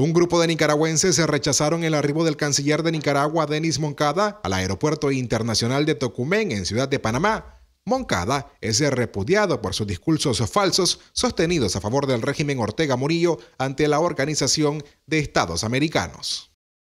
Un grupo de nicaragüenses rechazaron el arribo del canciller de Nicaragua, Denis Moncada, al aeropuerto internacional de Tocumen, en Ciudad de Panamá. Moncada es repudiado por sus discursos falsos sostenidos a favor del régimen Ortega Murillo ante la Organización de Estados Americanos.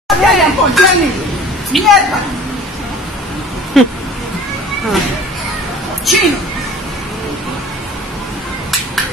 Chino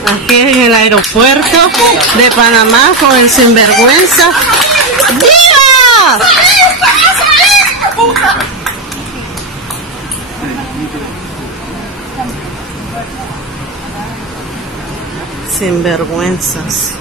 aquí en el aeropuerto de Panamá con el sinvergüenza. ¡Viva! Sinvergüenzas.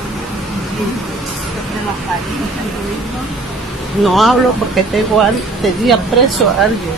No hablo porque tengo tenía preso a alguien.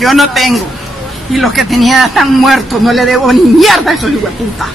Yo no tengo. Y los que tenía están muertos. No le debo ni mierda a esos puta.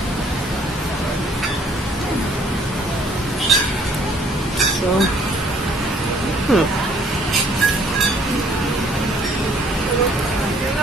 Hmm.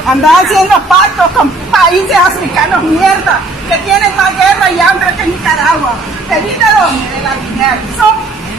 Anda haciendo pactos con países africanos mierda, que tienen más guerra y hambre que Nicaragua. ¿Te viste dónde? De la Guinea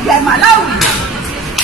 y de Malawi.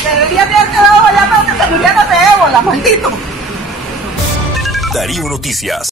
Debería haber quedado allá para que se muriera de ébola, maldito. Darío Noticias.